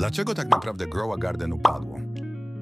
Dlaczego tak naprawdę Grow a Garden upadło?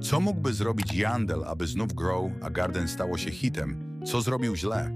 Co mógłby zrobić Yandel, aby znów Grow a Garden stało się hitem? Co zrobił źle?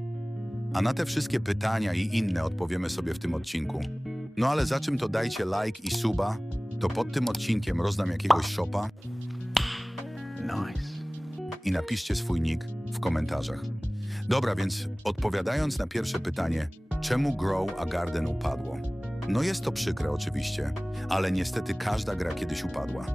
A na te wszystkie pytania i inne odpowiemy sobie w tym odcinku. No ale za czym to dajcie like i suba, to pod tym odcinkiem rozdam jakiegoś shopa Nice. i napiszcie swój nick w komentarzach. Dobra, więc odpowiadając na pierwsze pytanie, czemu Grow a Garden upadło? No jest to przykre oczywiście, ale niestety każda gra kiedyś upadła.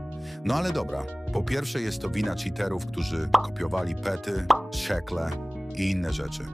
No ale dobra, po pierwsze jest to wina cheaterów, którzy kopiowali pety, szekle i inne rzeczy.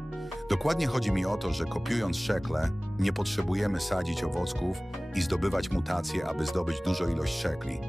Dokładnie chodzi mi o to, że kopiując szekle nie potrzebujemy sadzić owocków i zdobywać mutacje, aby zdobyć dużą ilość szekli.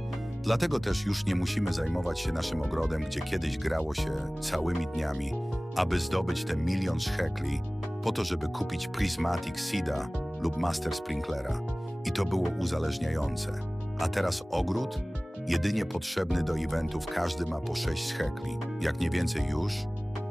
Dlatego też już nie musimy zajmować się naszym ogrodem, gdzie kiedyś grało się całymi dniami, aby zdobyć ten milion szekli, po to, żeby kupić Prismatic Seeda lub Master Sprinklera. I to było uzależniające. A teraz ogród? Jedynie potrzebny do eventów każdy ma po 6 szekli, jak nie więcej już.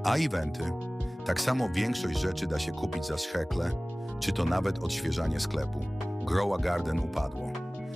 A eventy? Tak samo większość rzeczy da się kupić za szekle, czy to nawet odświeżanie sklepu. Grow a Garden upadło.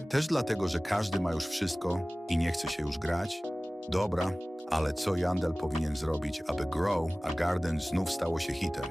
Też dlatego, że każdy ma już wszystko i nie chce się już grać? Dobra, ale co Yandel powinien zrobić, aby Grow a Garden znów stało się hitem?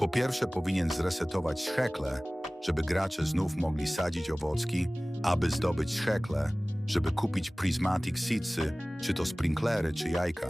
Po pierwsze powinien zresetować szekle, żeby gracze znów mogli sadzić owocki, aby zdobyć szekle, żeby kupić prismatic seedsy, czy to sprinklery, czy jajka.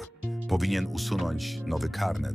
Powinien usunąć nowy karnet,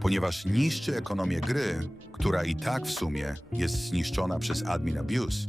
ponieważ niszczy ekonomię gry, która i tak w sumie jest zniszczona przez admin abuse.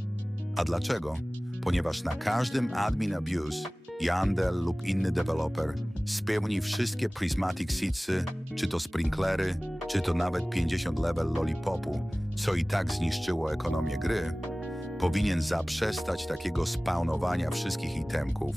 A dlaczego? Ponieważ na każdym admin abuse Yandel lub inny deweloper spełni wszystkie prismatic seedsy, czy to sprinklery, czy to nawet 50 level lollipopu, co i tak zniszczyło ekonomię gry, powinien zaprzestać takiego spawnowania wszystkich itemków.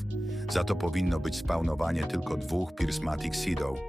Za to powinno być spawnowanie tylko dwóch prismatic seedów.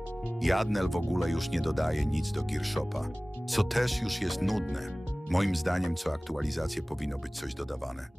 Jadnel w ogóle już nie dodaje nic do Gearshopa, co też już jest nudne. Moim zdaniem co aktualizację powinno być coś dodawane.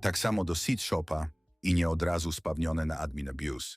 Tak samo do Seed Shopa i nie od razu spawnione na Admin Abuse.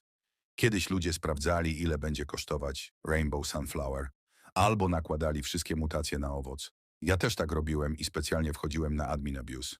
Kiedyś ludzie sprawdzali, ile będzie kosztować Rainbow Sunflower, albo nakładali wszystkie mutacje na owoc. Ja też tak robiłem i specjalnie wchodziłem na Admin Abuse.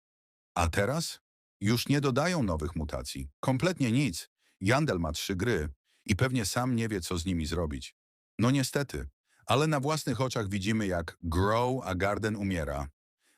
A teraz? Już nie dodają nowych mutacji. Kompletnie nic. Yandel ma trzy gry i pewnie sam nie wie, co z nimi zrobić. No niestety, ale na własnych oczach widzimy, jak Grow a Garden umiera.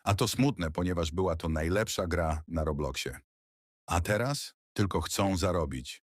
A to smutne, ponieważ była to najlepsza gra na Robloxie. A teraz tylko chcą zarobić.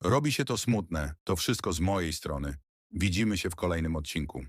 Robi się to smutne, to wszystko z mojej strony. Widzimy się w kolejnym odcinku.